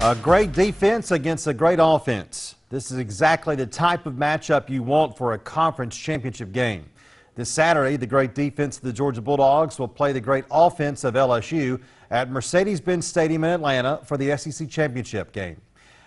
A great defense against a great offense. This is exactly the type of matchup you want for a conference championship game. This Saturday, the great defense of the Georgia Bulldogs will play the great offense of LSU at Mercedes-Benz Stadium in Atlanta for the SEC championship game.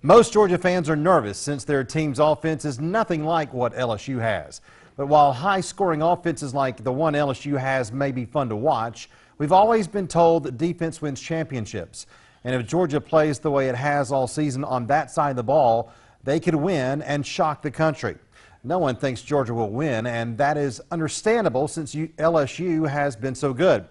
Most Georgia fans are nervous since their team's offense is nothing like what LSU has. But while high-scoring offenses like the one LSU has may be fun to watch, we've always been told that defense wins championships. And if Georgia plays the way it has all season on that side of the ball, they could win and shock the country. No one thinks Georgia will win, and that is understandable since LSU has been so good.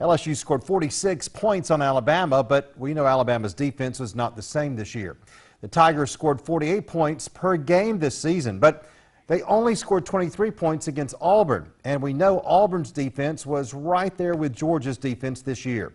LSU scored 46 points on Alabama, but we know Alabama's defense was not the same this year. The Tigers scored 48 points per game this season, but they only scored 23 points against Auburn, and we know Auburn's defense was right there with Georgia's defense this year.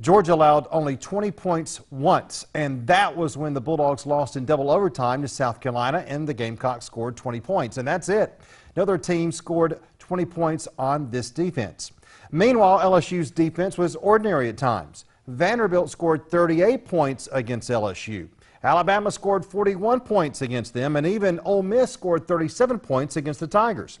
Georgia allowed only 20 points once, and that was when the Bulldogs lost in double overtime to South Carolina, and the Gamecocks scored 20 points, and that's it. No other team scored 20 points on this defense. Meanwhile, LSU's defense was ordinary at times. Vanderbilt scored 38 points against LSU. Alabama scored 41 points against them, and even Ole Miss scored 37 points against the Tigers.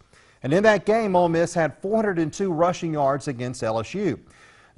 And in that game, Ole Miss had 402 rushing yards against LSU.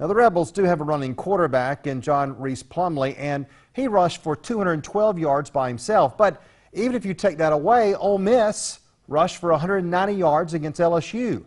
Now, the Rebels do have a running quarterback in John Rhys Plumlee, and he rushed for 212 yards by himself. But even if you take that away, Ole Miss rushed for 190 yards against LSU.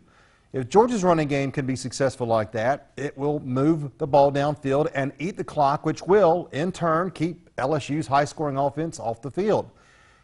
If Georgia's running game can be successful like that, it will move the ball downfield and eat the clock, which will, in turn, keep LSU's high scoring offense off the field.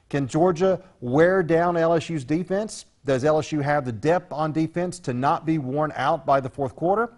Can Georgia wear down LSU's defense? Does LSU have the depth on defense to not be worn out by the fourth quarter?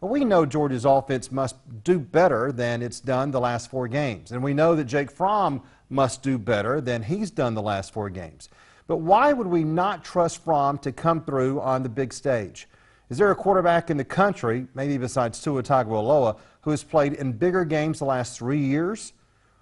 Well, we know Georgia's offense must do better than it's done the last four games. And we know that Jake Fromm must do better than he's done the last four games. But why would we not trust Fromm to come through on the big stage? Is there a quarterback in the country, maybe besides Tua Tagovailoa, who has played in bigger games the last three years?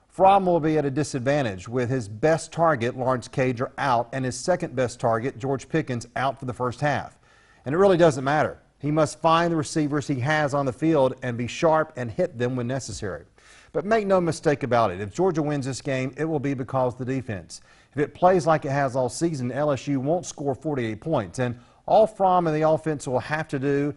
Fromm will be at a disadvantage with his best target, Lawrence Cager, out, and his second best target, George Pickens, out for the first half. And it really doesn't matter. He must find the receivers he has on the field and be sharp and hit them when necessary. But make no mistake about it, if Georgia wins this game, it will be because the defense. If it plays like it has all season, LSU won't score 48 points. And all Fromm and the offense will have to do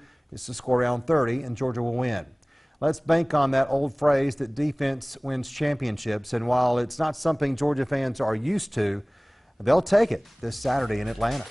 is to score around 30, and Georgia will win. Let's bank on that old phrase that defense wins championships. And while it's not something Georgia fans are used to, they'll take it this Saturday in Atlanta.